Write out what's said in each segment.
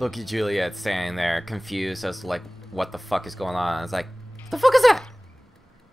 Look at Juliet standing there, confused as to like what the fuck is going on. It's like, the fuck is that?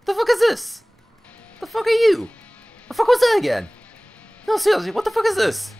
The fuck is this? The fuck are you? The fuck was that again? No, seriously, what the fuck is this?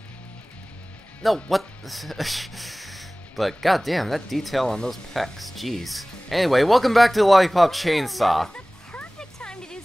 No, what? but goddamn, that detail on those pecs, jeez. Anyway, welcome back to Lollipop Chainsaw. The perfect time to do.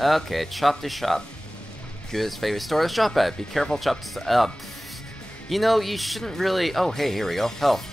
Okay, chop to shop. Good favorite store to shop at. Be careful, chop to uh, You know, you shouldn't really. Oh, hey, here we go. Health.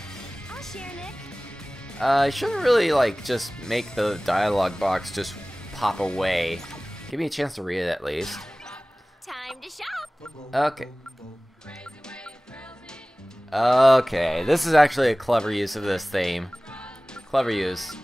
I'll share, Nick. Uh, you shouldn't really like just make the dialogue box just pop away. Give me a chance to read it at least. Time to shop. Okay. Okay, this is actually a clever use of this theme. Clever use.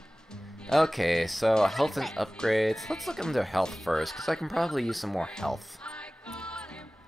Okay, so health and upgrades. Let's look into health first, because I can probably use some more health.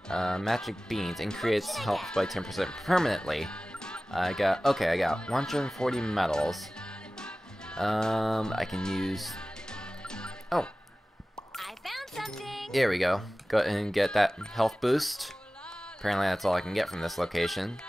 Uh, magic beans increases health by 10% permanently. I got, okay, I got 140 medals. Um, I can use, oh, I found something. here we go. Go ahead and get that health boost. Apparently that's all I can get from this location.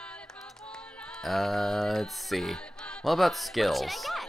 Uh, let's see. What about skills? What I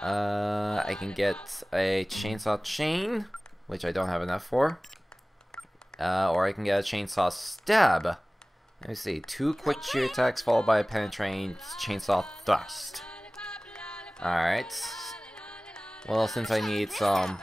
get? Uh, I can get a chainsaw chain, which I don't have enough for. Uh, or I can get a chainsaw stab. Let me see. Two quick shear attacks followed by a penetrating chainsaw thrust. Alright. Well, since I need some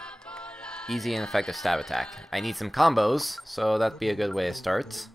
easy and effective stab attack, I need some combos, so that'd be a good way to start.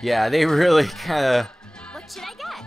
Yeah, they really kind of What should I get?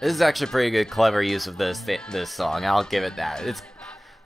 This is actually pretty good, clever use of this th this song. I'll give it that. It's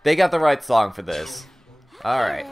they got the right song for this. All right.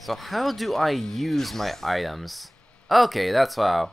So how do I use my items? Okay, that's wow.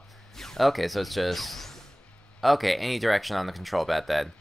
Okay, so it's just okay. Any direction on the control pad then.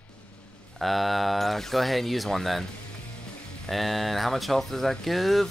Uh, go ahead and use one then. And how much health does that give?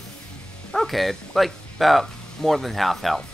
Okay, like about more than half health.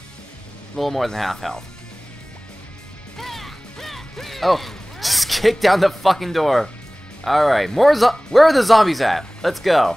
A little more than half health. Oh, just kick down the fucking door. Alright, more zo- Where are the zombies at? Let's go.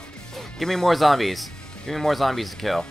Give me more zombies. Give me more zombies to kill.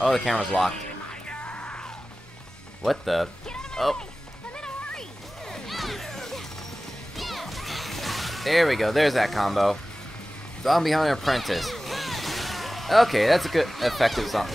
Oh, the camera's locked. What the? Oh. There we go. There's that combo. Zombie Hunter Apprentice. Okay, that's a good, effective zombie.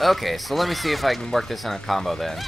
Okay, so let me see if I can work this in a combo then.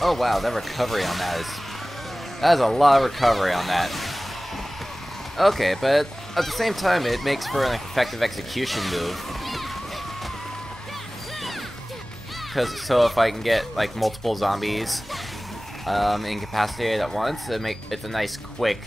Oh wow, that recovery on that is... That is a lot of recovery on that. Okay, but at the same time, it makes for an effective execution move. Cause so if I can get like multiple zombies um, incapacitated at once, it make it's a nice quick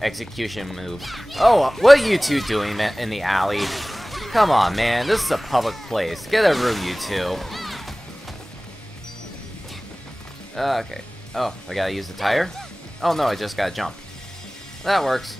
execution move. Oh, what are you two doing in the alley? Come on, man, this is a public place. Get a room, you two. Uh, okay. Oh, I gotta use the tire? Oh no, I just gotta jump. That works.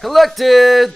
Collected!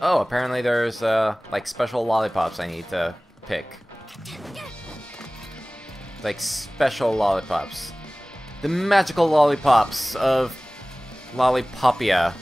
Oh, apparently there's, uh, like special lollipops I need to pick. Like special lollipops. The magical lollipops of Lollipopia.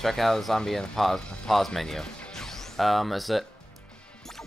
Check out the zombie in the pause, pause menu. Um, is it,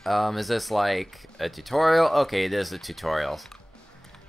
um, is this like a tutorial? Okay, it is a tutorial.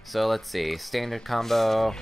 So let's see, standard combo,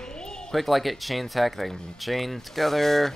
quick like it chain attack that can chain together,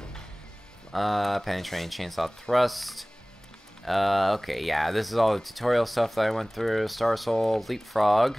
uh, penetrating chainsaw thrust. Uh, okay, yeah, this is all the tutorial stuff that I went through. Star Soul, Leapfrog.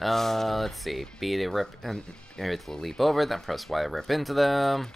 Uh, let's see. B to rip and to leap over, then press Y to rip into them.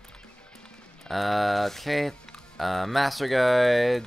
Uh, okay. Uh, Master Guide,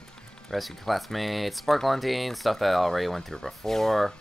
Rescue Classmates, Sparkle Hunting, stuff that I already went through before.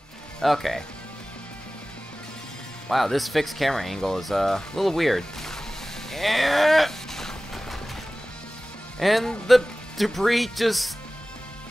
Okay. Wow, this fixed camera angle is uh, a little weird. And the debris just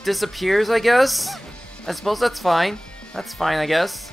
disappears, I guess? I suppose that's fine. That's fine, I guess.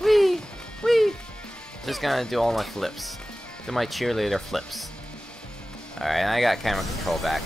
Wee! Wee! Just gonna do all my flips. Do my cheerleader flips. Alright, I got camera control back.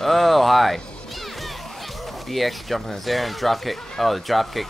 Oh, hi. BX jump in the air and drop kick. Oh, the drop kick.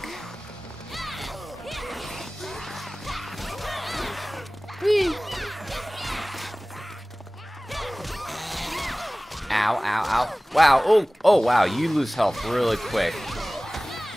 Ow, ow, ow. Wow, oh, oh, wow, you lose health really quick.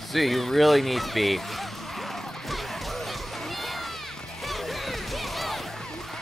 So you really need to be...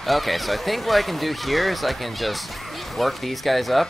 Okay, so I think what I can do here is I can just work these guys up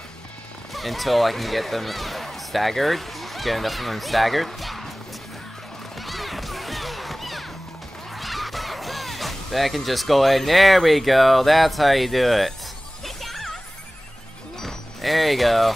until I can get them staggered. Get enough of them staggered. Then I can just go in. There we go. That's how you do it. There you go.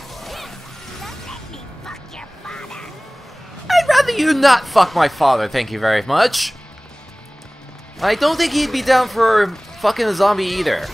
I'd rather you not fuck my father, thank you very much. I don't think he'd be down for fucking a zombie either.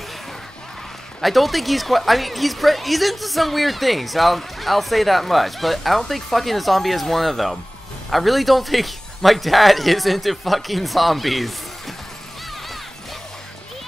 I don't think he's quite. I mean, he's he's into some weird things. I'll I'll say that much. But I don't think fucking a zombie is one of them. I really don't think my dad is into fucking zombies.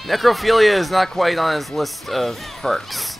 Necrophilia is not quite on his list of perks.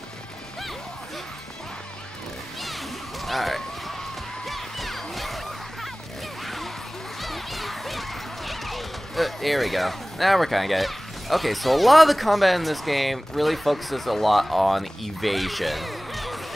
Alright. Uh, there we go. Now we're kind of getting it. Okay, so a lot of the combat in this game really focuses a lot on evasion.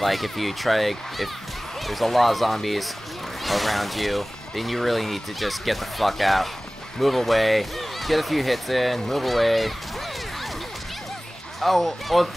Like if you try to, if there's a lot of zombies around you, then you really need to just get the fuck out, move away, get a few hits in, move away. Oh,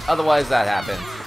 otherwise that happens.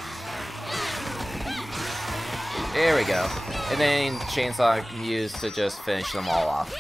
There we go. And then chainsaw can use to just finish them all off.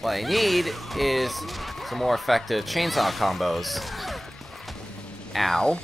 What I need is some more effective chainsaw combos. Ow.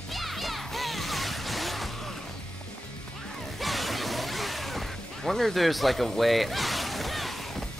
I wonder if there's like a way...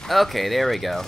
Okay, there we go.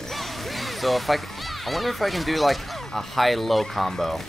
So if I, I wonder if I can do like a high-low combo.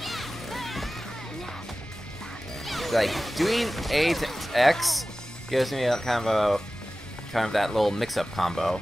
Like, doing A to X gives me a kind of a... kind of that little mix-up combo.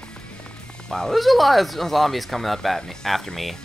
Wow, there's a lot of zombies coming up at me after me.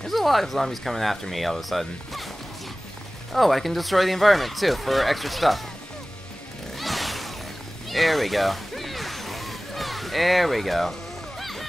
There's a lot of zombies coming after me all of a sudden. Oh, I can destroy the environment too for extra stuff. There we go. There we go.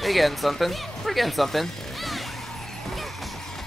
We're getting something. We're getting something.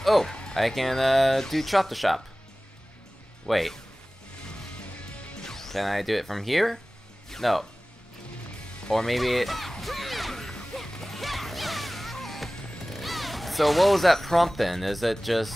Oh, I can uh, do chop the shop. Wait. Can I do it from here? No. Or maybe it... So what was that prompt then? Is it just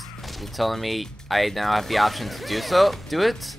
telling me I now have the option to do so? Do it?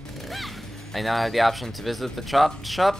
I now have the option to visit the chop shop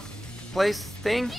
place thing?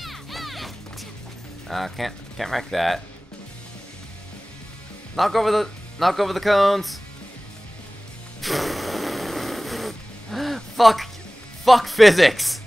Uh, can't can't wreck that. Knock over the knock over the cones. fuck fuck physics.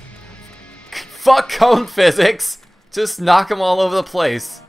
Fuck cone physics. Just knock them all over the place.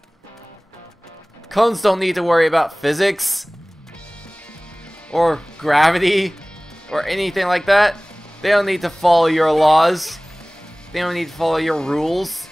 Cones don't need to worry about physics or gravity or anything like that. They don't need to follow your laws. They don't need to follow your rules.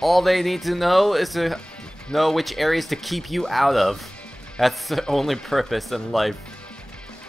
All they need to know is to know which areas to keep you out of. That's the only purpose in life.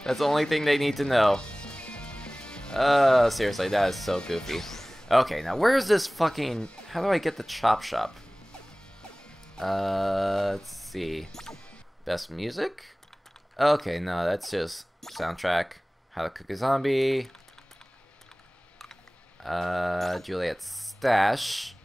That's the only thing they need to know. Uh, seriously, that is so goofy. Okay, now where is this fucking... How do I get the chop shop? Uh, let's see. Best music? Okay, no, that's just soundtrack. How to Cook a Zombie. Uh, Juliet's Stash.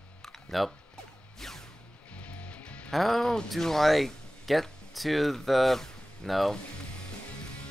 Nope. How do I get to the... No.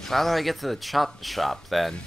How do I get to the chop shop, then?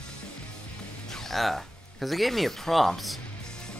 Ah. Because it gave me a prompt.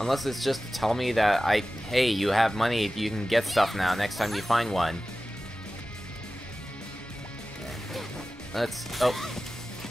Unless it's just to tell me that I, hey, you have money, you can get stuff now next time you find one. Let's, oh.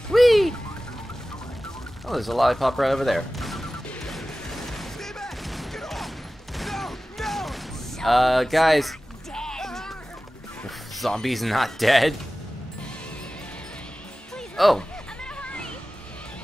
Whee! Oh, there's a lollipop right over there. Uh, guys, zombies not dead. Oh,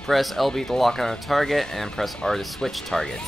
press LB to lock on a target, and press R to switch targets.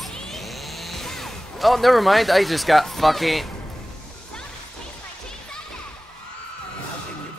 Oh, never mind, I just got fucking...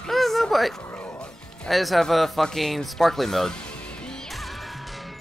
Uh, no, but I just have a fucking sparkly mode.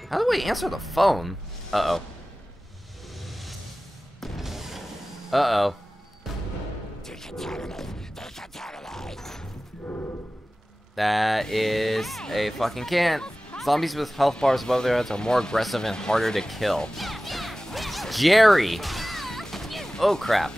How do I answer the phone? Uh-oh. Uh-oh. That is a fucking can. Zombies with health bars above their heads are more aggressive and harder to kill. Jerry! Oh crap.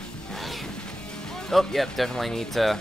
Oh, yep, definitely need to...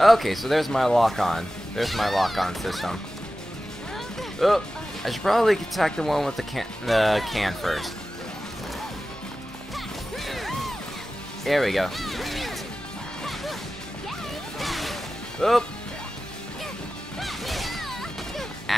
Okay, so there's my lock-on. There's my lock-on system. Oh, I should probably attack the one with the can, the can first. There we go. Oop.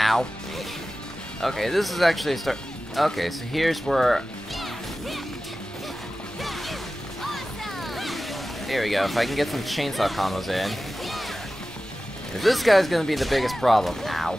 Ow. Okay, this is actually start. Okay, so here's where. There we go. If I can get some chainsaw combos in. 'Cause this guy's gonna be the biggest problem. Ow.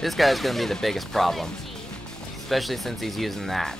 This guy's gonna be the biggest problem. Especially since he's using that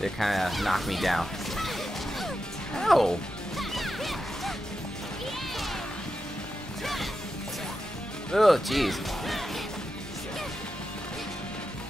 to kind of knock me down. Ow! Oh, jeez.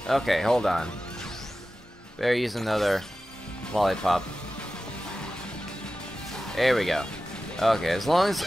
Okay, hold on. Better use another lollipop. There we go. Okay, as long as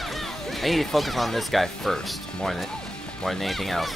I need to focus on this guy first, more than more than anything else.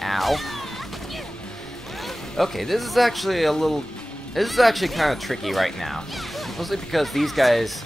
Ow. Okay, this is actually a little... This is actually kind of tricky right now. Mostly because these guys...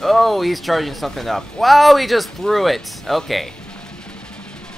Oh, he's charging something up. Wow, he just threw it! Okay.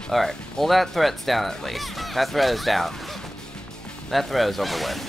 Alright, well that threat's down at least. That threat is down. That threat is over with.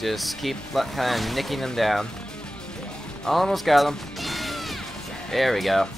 Just keep kind of nicking them down. Almost got them. There we go.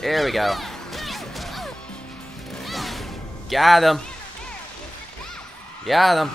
There we go. Got him. Got him.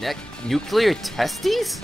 Ne nuclear testes?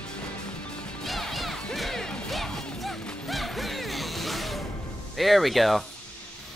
There we go.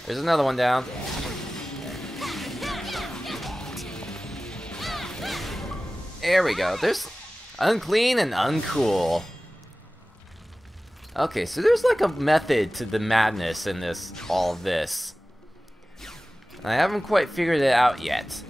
There's another one down. There we go. There's unclean and uncool. Okay, so there's like a method to the madness in this, all this. I haven't quite figured it out yet.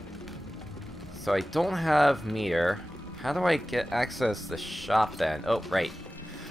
So I don't have meter. How do I get access the shop then? Oh, right.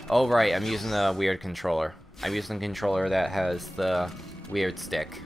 Oh, right, I'm using a weird controller. I'm using a controller that has the weird stick.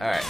Alright.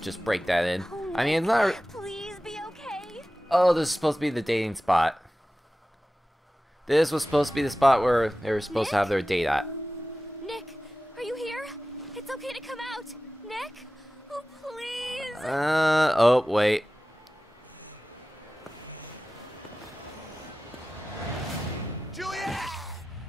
Just break that in. Oh, I mean, it's not... Please be okay. Oh, this is supposed to be the dating spot. This was supposed to be the spot where they were supposed to have their date at. Nick, are you here? It's okay to come out. Nick? Oh, please. Uh, oh, wait. Juliet!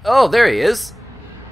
Oh, there he is.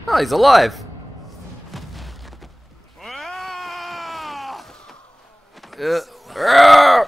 Oh, he's alive. Ah! Uh,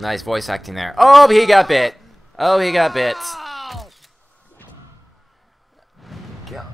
nice voice acting there. Oh, he got bit. Oh, he got bit.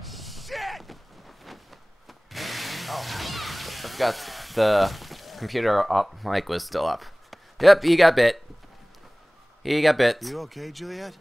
Shit! I forgot the computer up mic was still up. Yep, he got bit. He got bit. You okay, Juliet?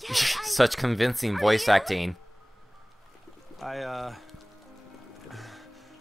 Yes, I'm- Such convincing voice you? acting. I, uh...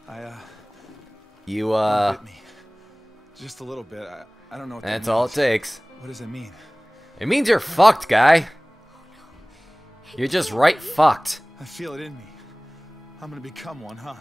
I, uh... You, you uh, bit me. Just a little bit. I, I don't know what that's that all it takes. What does it mean? It means you're fucked, guy. You're just right fucked. I feel it in me. I'm gonna become one, huh?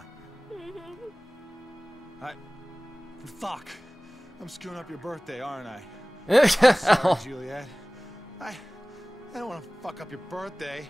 I... Fuck. I'm screwing up your birthday, aren't I? Sorry, Juliet. I... I don't want to fuck up your birthday.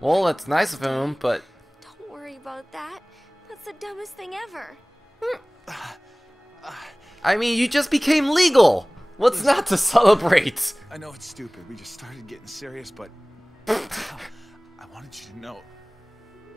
well, that's nice of him, but Don't worry about that. That's the dumbest thing ever. I mean, you just became legal. What's not to celebrate? I know it's stupid. We just started getting serious, but I wanted you to know.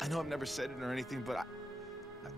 I know I've never said it or anything, but I, I,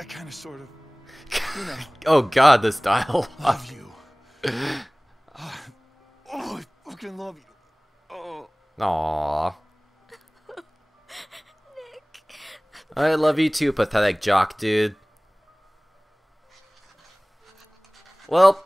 I kind of, sort of, you know, Oh God, this dialogue. love you. oh, I fucking love you. Oh, Aww. Nick. I love you too, pathetic jock, dude. Well,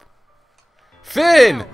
Finn.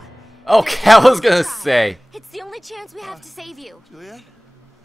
Okay, I was gonna say. It's the only chance we have to save you. Juliet,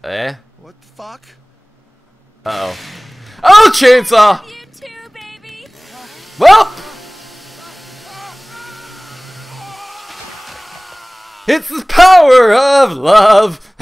Eh? what the fuck? Uh oh. Oh, chainsaw. You too, baby. Well! It's the power of love!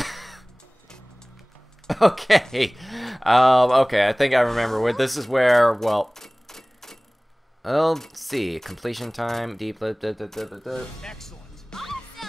okay. Um, okay, I think I remember where this is where, well... let's see. Completion time, deep... Da, da, da, Excellent.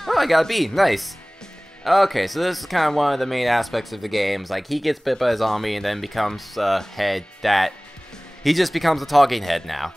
Oh, I got a B. Nice. Okay, so this is kind of one of the main aspects of the games. Like, he gets bit by a zombie and then becomes a head that... He just becomes a talking head now.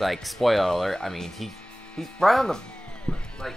Like, spoiler alert, I mean, he... He's right on the... Like,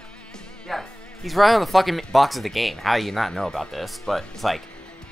yeah. He's right on the fucking box of the game. How do you not know about this? But, it's like...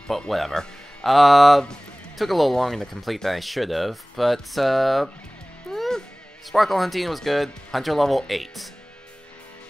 But, whatever. Uh... Took a little longer to complete than I should have, but, uh... Eh, Sparkle Hunting was good. Hunter level 8.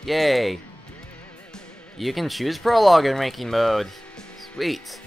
Yay. You can choose prologue in ranking mode. Sweet.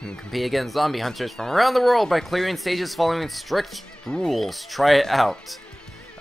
You can compete against zombie hunters from around the world by clearing stages following strict rules. Try it out.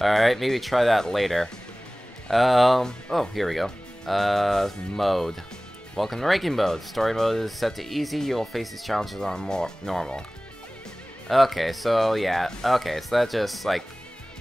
Alright, maybe try that later. Um, oh, here we go. Uh, mode. Welcome to ranking mode. Story mode is set to easy. You will face these challenges on more normal. Okay, so yeah. Okay, so that just like...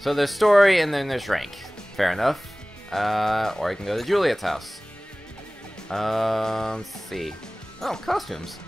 So there's story and then there's rank. Fair enough. Uh, or you can go to Juliet's house. Um, let's see. Oh, costumes.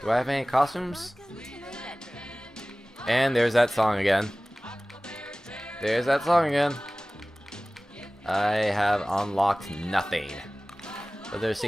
Do I have any costumes? And there's that song again. There's that song again. I have unlocked nothing. But there's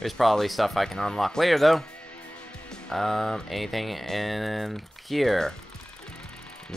there's probably stuff I can unlock later though. Um, anything in here?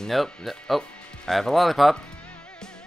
Nope. No oh, I have a lollipop.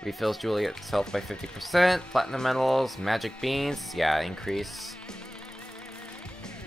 Refills Juliet's health by 50%. Platinum medals, magic beans. Yeah, increase.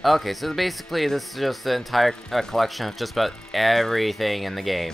Okay, so basically this is just the entire uh, collection of just about everything in the game.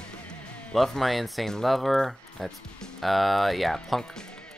Love my insane lover. That's, uh, yeah, punk,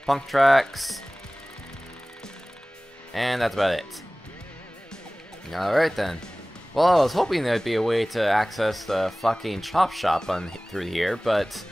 punk tracks. And that's about it. Alright then. Well, I was hoping there'd be a way to access the fucking chop shop on through here, but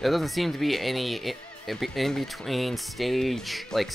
there doesn't seem to be any in, in between stage like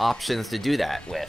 options to do that with.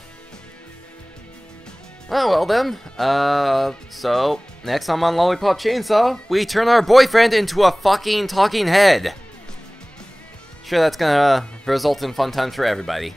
Oh well then. Uh, so next time on Lollipop Chainsaw, we turn our boyfriend into a fucking talking head. Sure, that's gonna result in fun times for everybody.